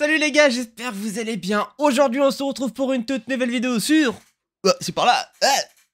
Salut les gars, j'espère que vous allez bien. Aujourd'hui, on se retrouve pour une toute nouvelle vidéo sur... Bah, c'est par là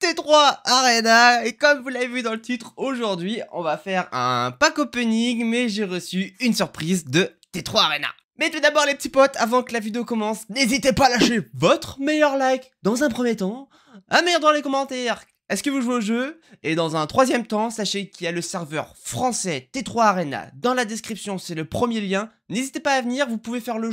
T3 Arena Et comme vous l'avez vu dans le titre, aujourd'hui, on va faire un pack opening, mais j'ai reçu une surprise de T3 Arena. Mais tout d'abord les petits potes, avant que la vidéo commence, n'hésitez pas à lâcher votre meilleur like dans un premier temps, à mettre dans les commentaires est-ce que vous jouez au jeu? Et dans un troisième temps, sachez qu'il y a le serveur français T3 Arena. Dans la description, c'est le premier lien. N'hésitez pas à venir, vous pouvez faire le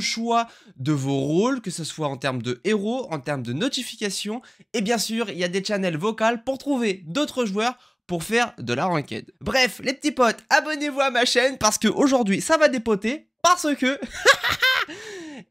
choix de vos rôles, que ce soit en termes de héros, en termes de notifications. Et bien sûr, il y a des channels vocales pour trouver d'autres joueurs pour faire de la ranked. Bref, les petits potes, abonnez-vous à ma chaîne parce qu'aujourd'hui, ça va dépoter. Parce que... Et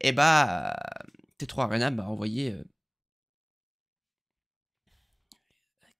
eh bah... T3 Arena m'a envoyé... Euh,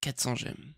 400 gemmes.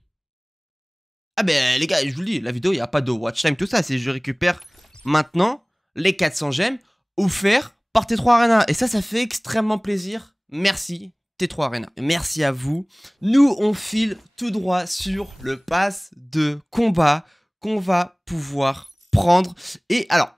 Ah ben les gars, je vous le dis, la vidéo, il n'y a pas de watch time, tout ça. C'est je récupère maintenant les 400 gemmes offerts par T3 Arena. Et ça, ça fait extrêmement plaisir. Merci T3 Arena. Merci à vous. Nous, on file tout droit sur le pass de combat qu'on va pouvoir prendre. Et alors,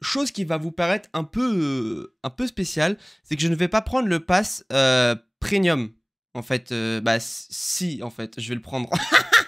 chose qui va vous paraître un peu, euh, un peu spéciale, c'est que je ne vais pas prendre le pass euh, premium. En fait, euh, bah si, en fait, je vais le prendre.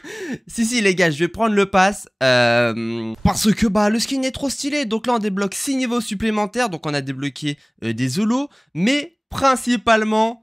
si, si, les gars, je vais prendre le pass. Euh, parce que, bah, le skin est trop stylé. Donc là, on débloque 6 niveaux supplémentaires. Donc on a débloqué euh, des holos. Mais principalement,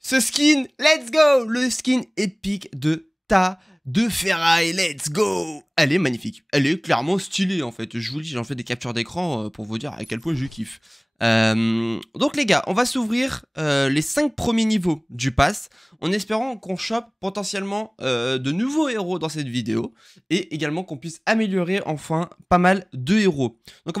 ce skin, let's go Le skin épique de Ta de Ferraille, let's go Elle est magnifique. Elle est clairement stylée, en fait. Je vous dis, j'en fais des captures d'écran pour vous dire à quel point je kiffe. Euh, donc les gars, on va s'ouvrir euh, les 5 premiers niveaux du pass en espérant qu'on chope potentiellement euh, de nouveaux héros dans cette vidéo et également qu'on puisse améliorer enfin pas mal de héros. Donc on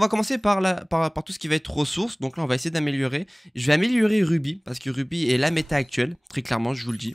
va commencer par, la, par, tout ce qui va être ressources, donc là on va essayer d'améliorer. Je vais améliorer Ruby parce que Ruby est la méta actuelle, très clairement je vous le dis.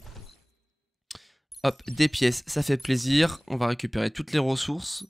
Hop, des pièces, ça fait plaisir. On va récupérer toutes les ressources.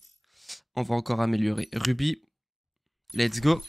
On va encore améliorer Ruby. Let's go.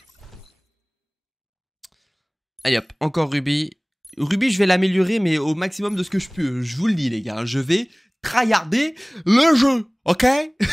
Allez hop, encore Ruby. Ruby, je vais l'améliorer, mais au maximum de ce que je peux. Je vous le dis, les gars. Je vais tryharder le jeu, ok?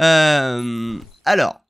Euh, Alors,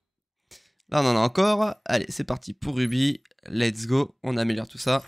là, on en a encore. Allez, c'est parti pour Ruby. Let's go. On améliore tout ça.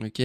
Ok.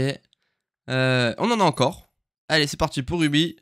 Euh, on en a encore. Allez, c'est parti pour Ruby.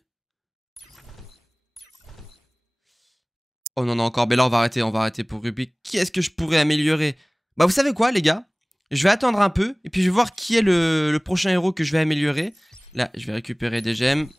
On en a encore. Mais là, on va arrêter. On va arrêter pour Ruby. Qui est-ce que je pourrais améliorer? Bah vous savez quoi les gars? Je vais attendre un peu et puis je vais voir qui est le, prochain héros que je vais améliorer. Là, je vais récupérer des gemmes.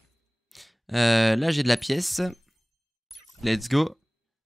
Euh, là, j'ai de la pièce. Let's go.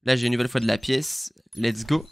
Là, j'ai une nouvelle fois de la pièce. Let's go.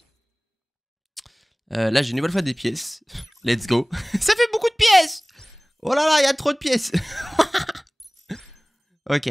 Euh, là, j'ai une nouvelle fois des pièces. Let's go. Ça fait beaucoup de pièces Oh là là, il y a trop de pièces Ok.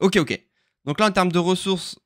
Ok, ok. Donc là, en termes de ressources,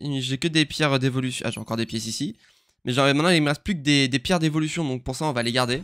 j'ai que des pierres d'évolution. Ah, j'ai encore des pièces ici. Mais genre maintenant il me reste plus que des, pierres d'évolution donc pour ça on va les garder.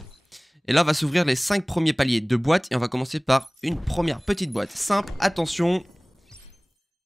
Et là on va s'ouvrir les 5 premiers paliers de boîtes et on va commencer par une première petite boîte simple. Attention,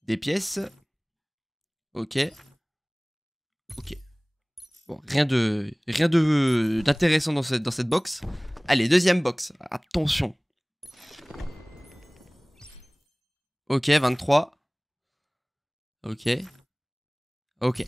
des pièces. Ok. Ok. Bon, rien de rien d'intéressant dans cette, dans cette box. Allez, deuxième box. Attention. Ok, 23. Ok. Ok.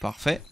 Parfait.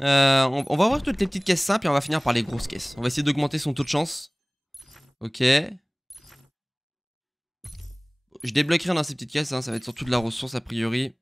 Euh, on, va voir toutes les petites caisses simples et on va finir par les grosses caisses. On va essayer d'augmenter son taux de chance. Ok. Je débloquerai dans ces petites caisses, hein, ça va être surtout de la ressource a priori.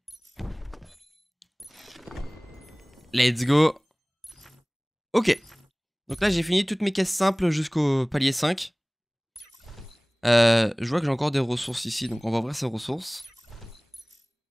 Let's go. Ok. Donc là j'ai fini toutes mes caisses simples jusqu'au palier 5. Euh, je vois que j'ai encore des ressources ici, donc on va ouvrir ces ressources.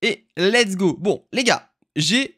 Et let's go. Bon, les gars, j'ai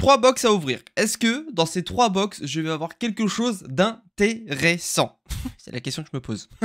Trois box à ouvrir. Est-ce que dans ces trois box, je vais avoir quelque chose d'intéressant? C'est la question que je me pose.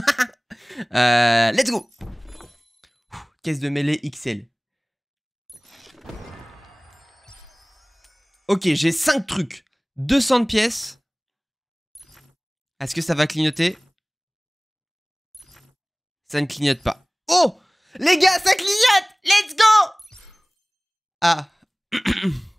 Euh, let's go Caisse de mêlée XL. Ok, j'ai 5 trucs. 200 pièces. Est-ce que ça va clignoter? Ça ne clignote pas. Oh Les gars, ça clignote Let's go Ah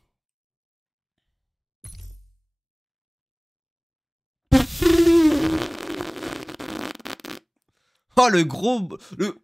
Oh, le gros... Le...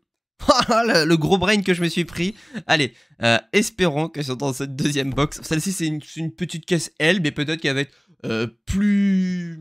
le, le gros brain que je me suis pris. Allez, euh, espérons que c'est dans cette deuxième box. Celle-ci, c'est une, petite caisse L, mais peut-être qu'elle va être euh, plus.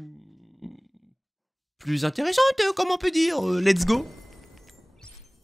plus intéressante, comment on peut dire. Euh, let's go.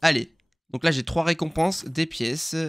Allez. Donc là, j'ai trois récompenses, des pièces. Ça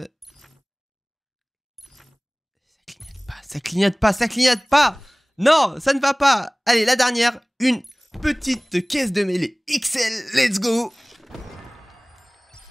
clignote pas, ça clignote pas, ça clignote pas. Non, ça ne va pas. Allez, la dernière, une petite caisse de mêlée XL. Let's go.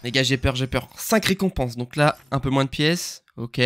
Les gars, j'ai peur, j'ai peur. 5 récompenses. Donc là, un peu moins de pièces. Ok.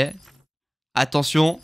Attention.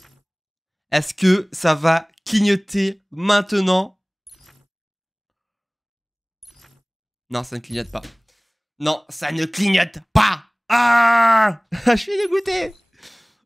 Est-ce que ça va clignoter maintenant? Non, ça ne clignote pas. Non, ça ne clignote pas. Ah Je suis dégoûté.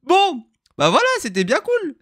Bon, bah voilà, c'était bien cool.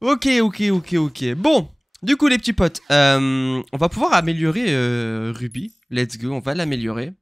Ok, ok, ok, ok. Bon, du coup, les petits potes, euh, on va pouvoir améliorer euh, Ruby. Let's go, on va l'améliorer.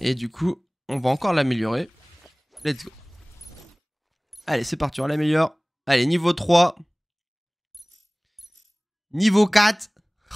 Et du coup, on va encore l'améliorer. Let's go. Allez, c'est parti, on l'améliore. Allez, niveau 3. Niveau 4.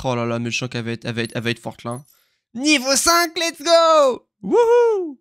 Oh là là, méchant qu'elle va être, être, va être forte là. Niveau 5, let's go Wouhou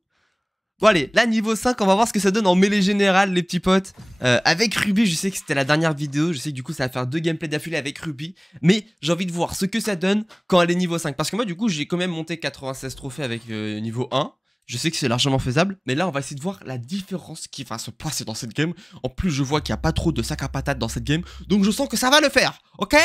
Bon allez, là niveau 5, on va voir ce que ça donne en mêlée générale les petits potes. Euh, avec Ruby, je sais que c'était la dernière vidéo, je sais que du coup ça va faire deux gameplays d'affilée avec Ruby. Mais j'ai envie de voir ce que ça donne quand elle est niveau 5. Parce que moi du coup j'ai quand même monté 96 trophées avec euh, niveau 1. Je sais que c'est largement faisable, mais là on va essayer de voir la différence qui va se passer dans cette game. En plus je vois qu'il n'y a pas trop de sac à patates dans cette game, donc je sens que ça va le faire, ok?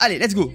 Allez, let's go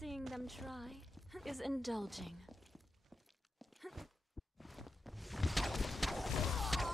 Seeing them try is indulging.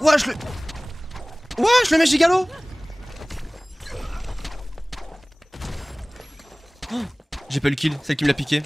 Je le... Je le mets gigalo Oh, J'ai pas eu le kill, celle qui me l'a piqué.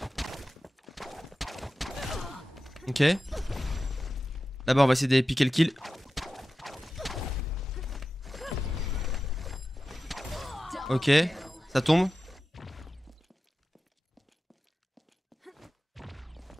Ok. Là-bas, on va essayer de piquer le kill. Ok, ça tombe.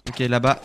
Ok, là-bas.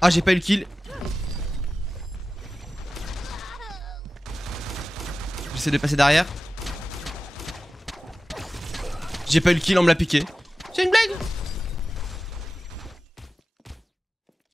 Ah, j'ai pas eu le kill. J'essaie de passer derrière. J'ai pas eu le kill, on me l'a piqué. C'est une blague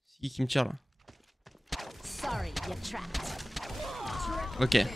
C'est qui qui me tire là. Ok.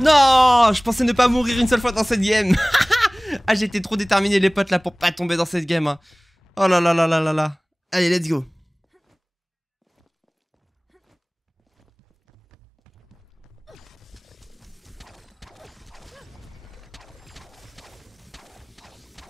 Non Je pensais ne pas mourir une seule fois dans cette game Ah j'étais trop déterminé les potes là pour pas tomber dans cette game hein. Oh là là là là là là. Allez let's go.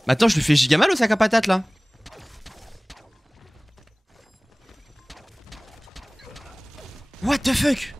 Attends je lui fais giga mal au sac à patate là. What the fuck?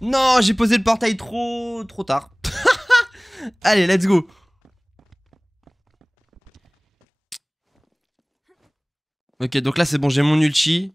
Non, j'ai posé le portail trop trop tard. Allez, let's go. Ok, donc là c'est bon, j'ai mon ulti.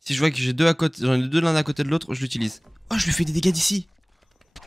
Si je vois que j'ai deux à côté, j'en ai deux l'un à côté de l'autre, je l'utilise. Oh, je lui fais des dégâts d'ici.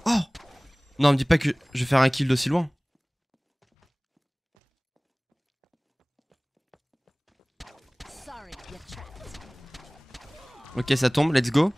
Oh. Non, me dis pas que je vais faire un kill d'aussi loin. Ok, ça tombe, let's go.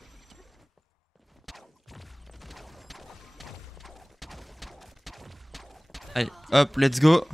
Allez, hop, let's go.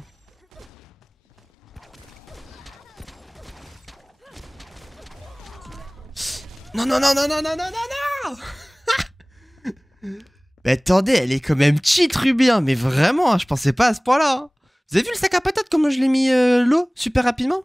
Non, non, non, non, non, non, non, non, non Mais attendez, elle est quand même cheat Ruby, hein, mais vraiment, hein, je pensais pas à ce point-là. hein. Vous avez vu le sac à patates, comment je l'ai mis euh, l'eau super rapidement?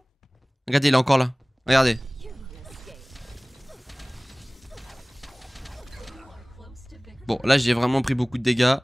Regardez, il est encore là. Regardez. Bon, là j'ai vraiment pris beaucoup de dégâts.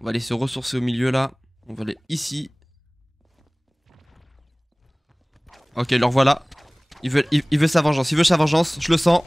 On va aller se ressourcer au milieu là. On va aller ici. Ok, le revoilà. Il veut, il, il veut sa vengeance, il veut sa vengeance, je le sens.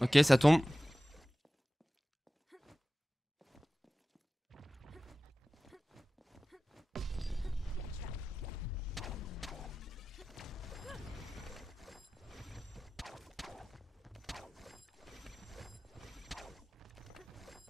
Ok, ça tombe.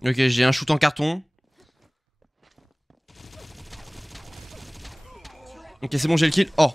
Ok, j'ai un shoot en carton. Ok, c'est bon, j'ai le kill. Oh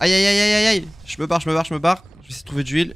Aïe aïe aïe aïe aïe Je me barre, je me barre, je me barre. Je vais essayer de trouver du heal.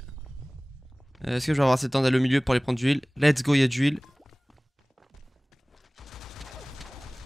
Euh, Est-ce que je vais avoir assez de temps d'aller au milieu pour aller prendre du heal Let's go, il y a du heal.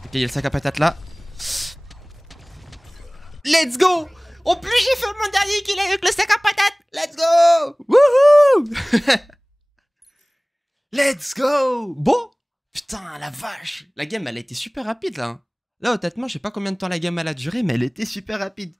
Ok, il y a le sac à patates là. Let's go En plus, j'ai fait mon dernier kill avec le sac à patates Let's go Wouhou Let's go Bon Putain, la vache La game, elle a été super rapide, là. hein. Là, honnêtement, je sais pas combien de temps la game, elle a duré, mais elle était super rapide.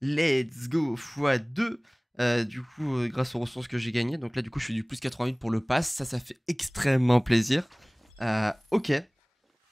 Let's go x2. Euh, du coup, euh, grâce aux ressources que j'ai gagnées. Donc là, du coup, je fais du plus 88 pour le pass. Ça, ça fait extrêmement plaisir. Euh, ok.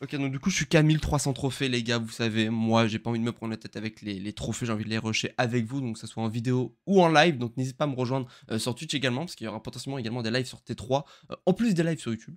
Ok, donc du coup, je suis qu'à 1300 trophées, les gars. Vous savez, moi, j'ai pas envie de me prendre la tête avec les, les trophées. J'ai envie de les rusher avec vous, donc que ce soit en vidéo ou en live. Donc n'hésitez pas à me rejoindre euh, sur Twitch également, parce qu'il y aura potentiellement également des lives sur T3, euh, en plus des lives sur YouTube.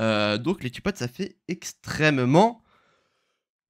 Euh, donc potes, ça fait extrêmement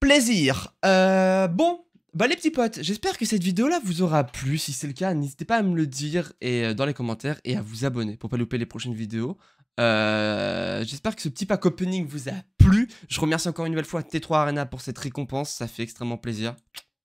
plaisir. Euh, bon, bah les petits potes, j'espère que cette vidéo là vous aura plu. Si c'est le cas, n'hésitez pas à me le dire et, dans les commentaires et à vous abonner pour pas louper les prochaines vidéos. J'espère que ce petit pack opening vous a plu. Je remercie encore une nouvelle fois T3 Arena pour cette récompense, ça fait extrêmement plaisir.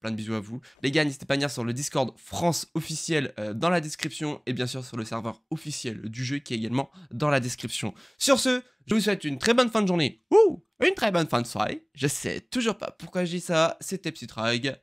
Plein de bisous à vous. Les gars, n'hésitez pas à venir sur le Discord France officiel euh, dans la description et bien sûr sur le serveur officiel du jeu qui est également dans la description. Sur ce, je vous souhaite une très bonne fin de journée ou une très bonne fin de soirée. Je sais toujours pas pourquoi je dis ça. C'était Psytrag.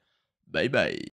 Bye bye.